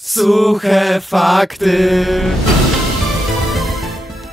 Suche fakty.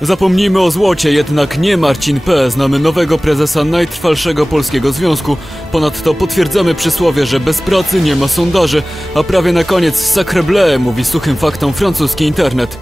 Zapomnijmy o złocie, jednak nie Marcin P. Znamy nowego prezesa najtrwalszego polskiego związku. Ponadto potwierdzamy przysłowie, że bez pracy nie ma sondaży. A prawie na koniec sacre bleu, mówi suchym faktom francuski internet.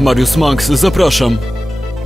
Marius Manx, zapraszam.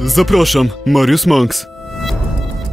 Zapraszam, Marius Manx.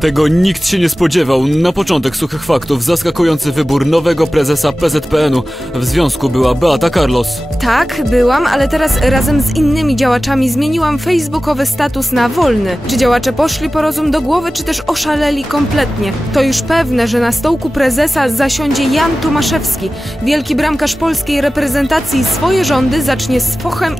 Tego nikt się nie spodziewał. Na początek suchych faktów zaskakujący wybór nowego prezesa PZPN-u. W związku była Beata Carlos. Tak, byłam, ale teraz razem z innymi działaczami zmieniłam facebookowy status na wolny. Czy działacze poszli po rozum do głowy, czy też oszaleli kompletnie? To już pewne, że na stołku prezesa zasiądzie Jan Tomaszewski. Wielki bramkarz polskiej reprezentacji swoje rządy zacznie z fochem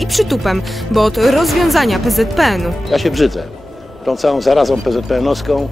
i przytupem, bo od rozwiązania PZPN-u. Ja się brzydzę tą całą zarazą PZPN-owską,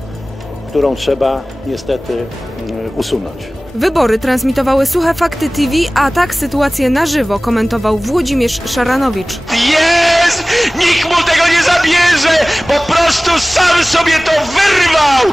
którą trzeba niestety mm, usunąć. Wybory transmitowały Suche Fakty TV, a tak sytuację na żywo komentował Włodzimierz Szaranowicz. Jest! Nikt mu tego nie zabierze! Po prostu sam sobie to wyrwał!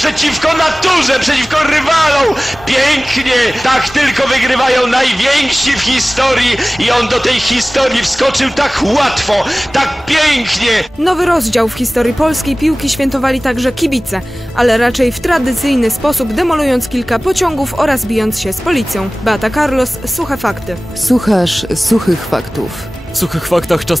Przeciwko naturze, przeciwko rywalom! Pięknie! Tak tylko wygrywają najwięksi w historii i on do tej historii wskoczył tak łatwo, tak pięknie! Nowy rozdział w historii polskiej piłki świętowali także kibice, ale raczej w tradycyjny sposób, demolując kilka pociągów oraz bijąc się z policją. Beata Carlos, Suche Fakty. Słuchasz suchych faktów. W suchych faktach czas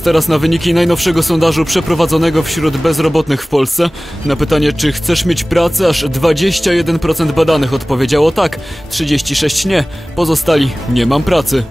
teraz na wyniki najnowszego sondażu przeprowadzonego wśród bezrobotnych w Polsce. Na pytanie, czy chcesz mieć pracę, aż 21% badanych odpowiedziało tak, 36 nie, pozostali nie mam pracy.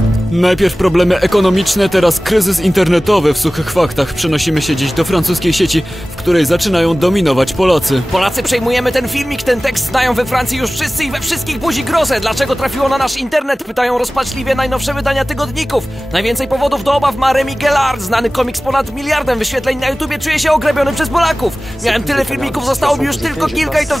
Najpierw problemy ekonomiczne, teraz kryzys internetowy. W suchych faktach przenosimy się dziś do francuskiej sieci, w której zaczynają dominować Polacy. Polacy przejmujemy ten filmik, ten tekst znają we Francji już wszyscy i we wszystkich buzi grozę. Dlaczego trafiło na nasz internet? Pytają rozpaczliwie najnowsze wydania tygodników. Najwięcej powodów do obaw ma Remy Gellard, znany komik z ponad miliardem wyświetleń na YouTubie czuje się ograbiony przez Polaków. Miałem tyle filmików, zostało mi już tylko kilka i to w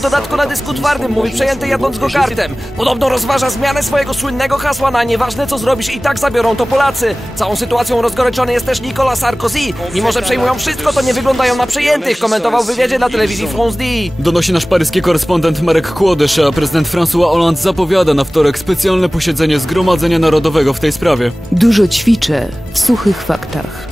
dodatku na dysku twardym, mówi przejęty jadąc go kartem. Podobno rozważa zmianę swojego słynnego hasła na nieważne co zrobisz i tak zabiorą to Polacy. Całą sytuacją rozgoryczony jest też Nicolas Sarkozy. Mimo, że przejmują wszystko, to nie wyglądają na przejętych, komentował w wywiadzie dla telewizji France 2. Donosi nasz paryski korespondent Marek Kłodysz, a prezydent François Hollande zapowiada na wtorek specjalne posiedzenie Zgromadzenia Narodowego w tej sprawie. Dużo ćwiczę w suchych faktach.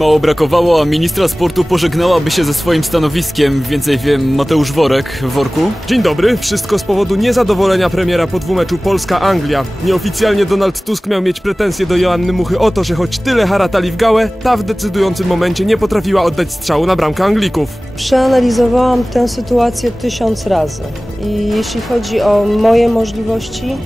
Mało brakowało, a ministra sportu pożegnałaby się ze swoim stanowiskiem. Więcej wie Mateusz Worek. Worku? Dzień dobry. Wszystko z powodu niezadowolenia premiera po dwumeczu Polska-Anglia. Nieoficjalnie Donald Tusk miał mieć pretensje do Joanny Muchy o to, że choć tyle haratali w gałę, ta w decydującym momencie nie potrafiła oddać strzału na bramkę Anglików. Przeanalizowałam tę sytuację tysiąc razy i jeśli chodzi o moje możliwości,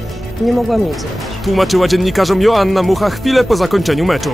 nie mogłam nic zrobić. Tłumaczyła dziennikarzom Joanna Mucha chwilę po zakończeniu meczu.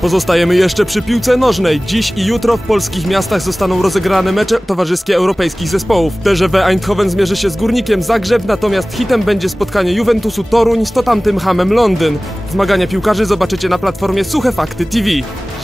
Pozostajemy jeszcze przy piłce nożnej. Dziś i jutro w polskich miastach zostaną rozegrane mecze towarzyskie europejskich zespołów. TGW Eindhoven zmierzy się z Górnikiem Zagrzeb, natomiast hitem będzie spotkanie Juventusu Toruń z to tamtym Hamem Londyn. Zmagania piłkarzy zobaczycie na platformie Suche Fakty TV.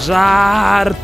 Żart!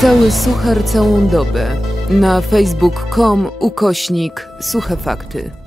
Cały suchar całą dobę. Na facebook.com ukośnik suche fakty.